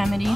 Yosemite.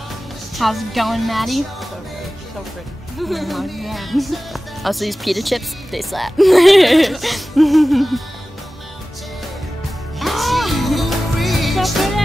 How's it going, Maddie? So good. So pretty. oh, yeah. Also, these pita chips, they slap. ah,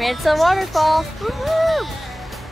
It's made it to a waterfall.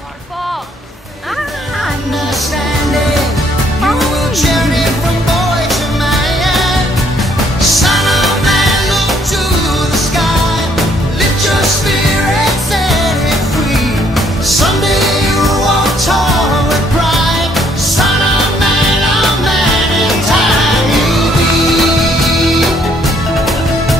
Waterfall. Ah.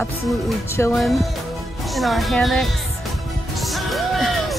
absolutely chilling in our hammocks.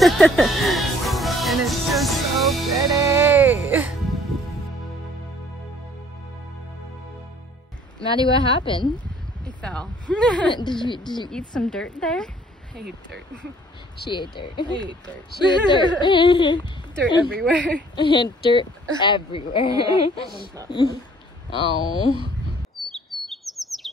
and it's just so pretty. Maddie, what happened? I fell. did you did you eat some dirt there? I ate dirt. She ate dirt. I ate dirt. She ate dirt. dirt everywhere. dirt everywhere. oh.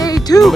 day two.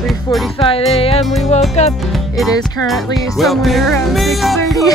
3.45 a.m. we woke up. It is currently somewhere around 6.30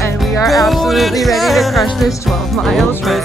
and we are absolutely ready to crush this 12 miles trail.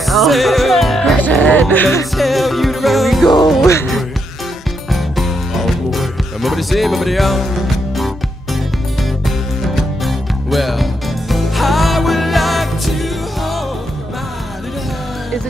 Crush it! Here we go!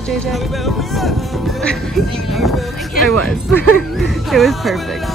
JJ? I was. it was perfect.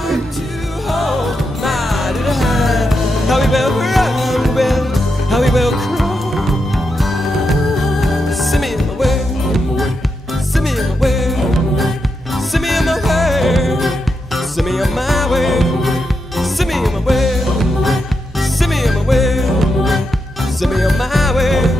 Send me on my way.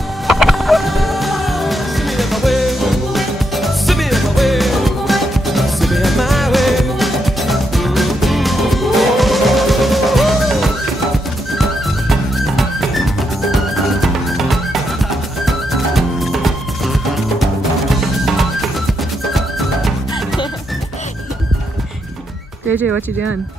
JJ, what you doing?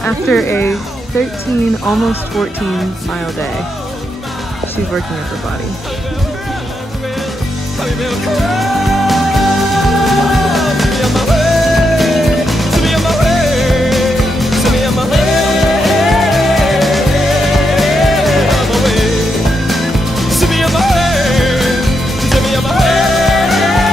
After a 13, almost 14 mile day, she's working up her body.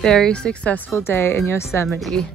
Very successful day in Yosemite.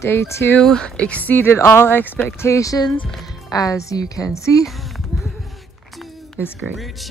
Day two exceeded all expectations, as you can see. It's great. Reach